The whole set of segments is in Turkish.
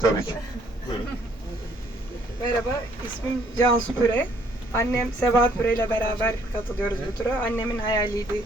Tabii ki. Buyurun. Merhaba, ismim Cansu Püre. Annem Sebahat Püre ile beraber katılıyoruz bu tura. Annemin hayaliydi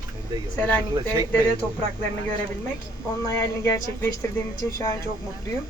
Selanik'te dede topraklarını görebilmek. Onun hayalini gerçekleştirdiğim için şu an çok mutluyum.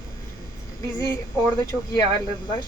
Bizi orada çok iyi ağırladılar.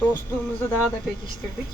Dostluğumuzu daha da pekiştirdik.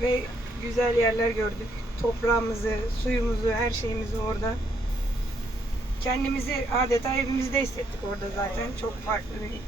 Ve güzel yerler gördük. Toprağımızı, suyumuzu, her şeyimizi orada. Kendimizi adeta evimizde hissettik orada zaten. Çok farklı bir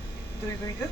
duyguydu.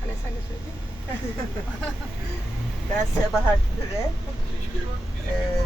Hani sen de söyle. Ben Sebahat Püre. Ee,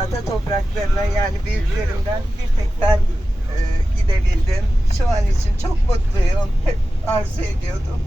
ata topraklarına yani büyüklerimden bir tek ben e, gidebildim. Şu an için çok mutluyum. Hep arzu ediyordum.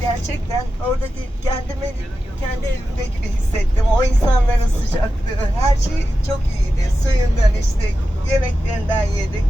Gerçekten oradaki kendimi kendi evimde gibi hissettim. O insanların sıcaklığı, şey çok iyiydi. Suyundan içtik, yemeklerinden yedik.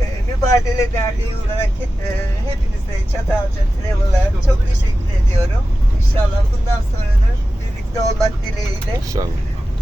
Ee, Mübadele Derneği olarak e, hepinize Çatalca Travel'a çok teşekkür ediyorum. İnşallah bundan sonra da birlikte olmak dileğiyle. İnşallah.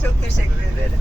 Çok teşekkür ederim.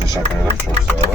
Teşekkür ederim. Çok sağ olun.